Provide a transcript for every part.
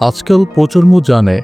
আজকাল প্রজন্ম জানে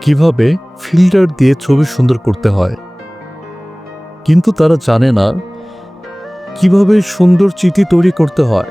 কীভাবে ফিল্টার দিয়ে ছবি সুন্দর করতে হয়। কিন্তু তারা জানে না কীভাবে সুন্দর চিঠি তৈরি করতে হয়।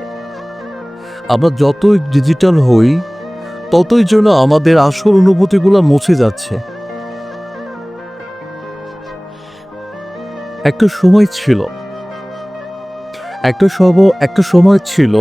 আমরা যতই ডিজিটাল হই, ততই যেন আমাদের আসল অনুভূতিগুলো মুছে যাচ্ছে। একটা সময় ছিল, একটা সব, একটা সময় ছিল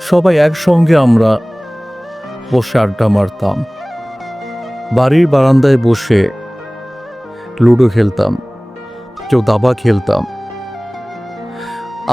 সবাই একসঙ্গে আমরা বসে আড্ডা মারতাম। বাড়ির বারান্দায় বসে লুডো খেলতাম, কেউ দাবা খেলতাম।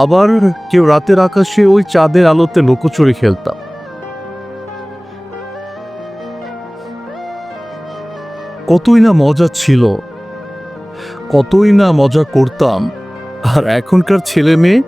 আবার কেউ রাতের আকাশে ওই চাঁদের আলোতে লুকোচুরি খেলতাম। কতই না মজা ছিল, কতই না মজা করতাম। আর এখনকার ছেলে মেয়ে,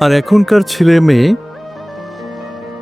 আর এখনকার ছেলে মেয়ে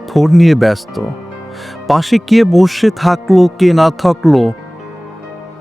ফোন নিয়ে ব্যস্ত। পাশে কে বসে থাকল, কে না থাকল?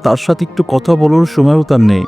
তার সাথে একটু কথা বলার সময়ও তার নেই।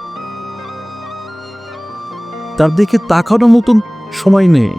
তার দিকে তাকানোর মতন সময় নেই।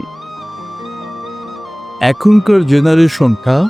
এখনকার জেনারেশনটা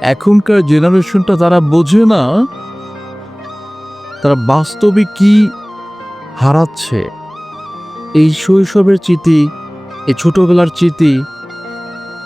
এখনকার জেনারেশনটা তারা বোঝে না, তারা বাস্তবে কি হারাচ্ছে। এই শৈশবের স্মৃতি, এই ছোটবেলার স্মৃতি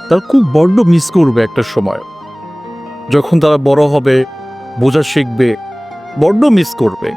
তারা খুব বড্ড মিস করবে একটা সময়। যখন তারা বড় হবে, বোঝা শিখবে, বড্ড মিস করবে।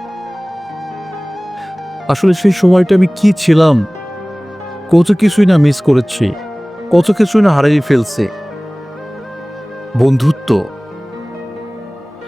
আসলে সেই সময়টা আমি কি ছিলাম? কত কিছুই না মিস করেছি, কত কিছুই না হারিয়ে ফেলছে। বন্ধুত্ব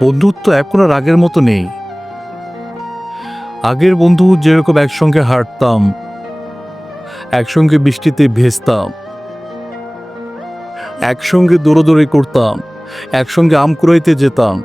বন্ধুত্ব এখন আর আগের মতো নেই। আগের বন্ধু যেরকম একসঙ্গে হাঁটতাম, একসঙ্গে বৃষ্টিতে ভেজতাম একসঙ্গে দৌড়োদৌড়ি করতাম, একসঙ্গে আম কুড়াইতে যেতাম।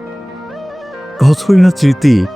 কতই না স্মৃতি,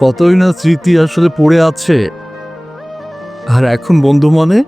কতই না স্মৃতি আসলে পড়ে আছে। আর এখন বন্ধু মানে?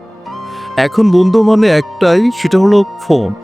এখন বন্ধু মানে একটাই, সেটা হলো ফোন।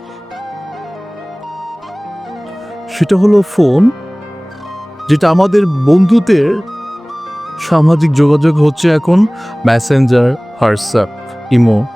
সেটা হলো ফোন, যেটা আমাদের বন্ধুদের সামাজিক যোগাযোগ হচ্ছে এখন মেসেঞ্জার হোয়াটসঅ্যাপ ইমো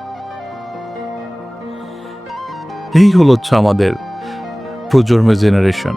এই হলো হচ্ছে আমাদের প্রজন্মের জেনারেশন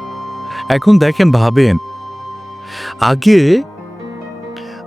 এখন দেখেন, ভাবেন, আগে,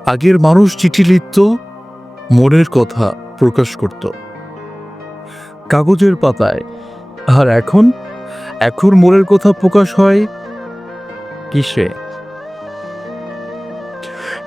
আগের মানুষ চিঠি লিখত, মনের কথা প্রকাশ করত। কাগজের পাতায়। আর এখন? এখন মনের কথা প্রকাশ হয় কিসে?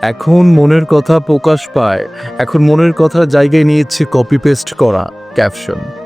এখন মনের কথা প্রকাশ পায়। এখন মনের কথার জায়গায় নিয়েছে কপি পেস্ট করা ক্যাপশন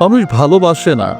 মানুষ ভালোবাসে না।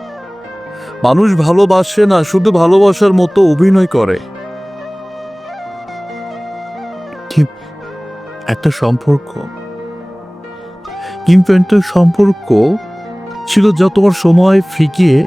মানুষ ভালোবাসে না, শুধু ভালোবাসার মতো অভিনয় করে। একটা সম্পর্ক। কিন্তু একটা সম্পর্ক ছিল যা তোমার সময় ফিকিয়ে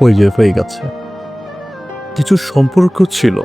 হয়ে হয়ে গেছে। কিছু সম্পর্ক ছিল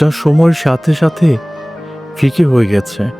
যা সময়ের সাথে সাথে ফিকে হয়ে গেছে।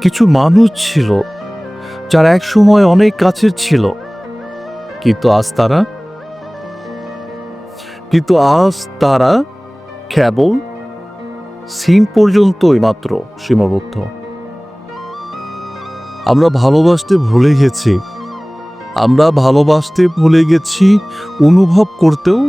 কিছু মানুষ ছিল যারা এক সময় অনেক কাছের ছিল। কিন্তু আজ তারা? কিন্তু আজ তারা কেবল সিম পর্যন্তই মাত্র, সীমাবদ্ধ। আমরা ভালোবাসতে ভুলে গেছি। আমরা ভালোবাসতে ভুলে গেছি, অনুভব করতেও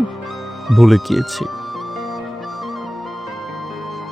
ভুলে গিয়েছি।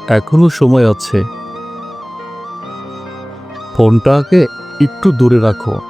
এখনও সময় আছে। ফোনটাকে একটু দূরে রাখো।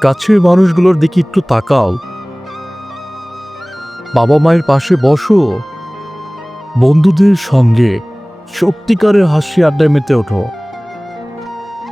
কাছের মানুষগুলোর দিকে একটু তাকাও। বাবা মায়ের পাশে বসো। বন্ধুদের সঙ্গে সত্যিকারের হাসি আড্ডায় মেতে ওঠো।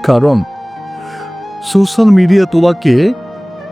কারণ সোশ্যাল মিডিয়া তোমাকে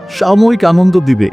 সাময়িক আনন্দ দিবে।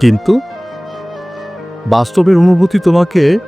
কিন্তু বাস্তবের অনুভূতি তোমাকে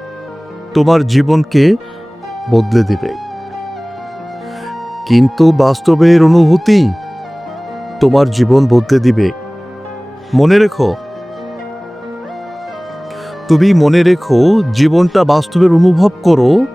তোমার জীবনকে বদলে দিবে। কিন্তু বাস্তবের অনুভূতি তোমার জীবন বদলে দিবে। মনে রেখো। তুমি মনে রেখো জীবনটা বাস্তবের অনুভব করো,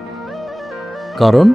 কারণ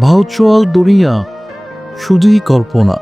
ভাউচুয়াল দুনিয়া শুধুই কল্পনা।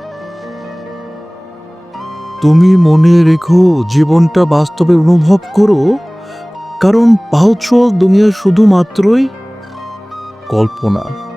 তুমি মনে রেখো জীবনটা বাস্তবে অনুভব করো, কারণ ভাউচুয়াল দুনিয়া শুধুমাত্রই কল্পনা।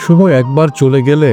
সময় একবার চলে গেলে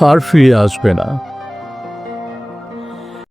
আর ফিরে আসবে না।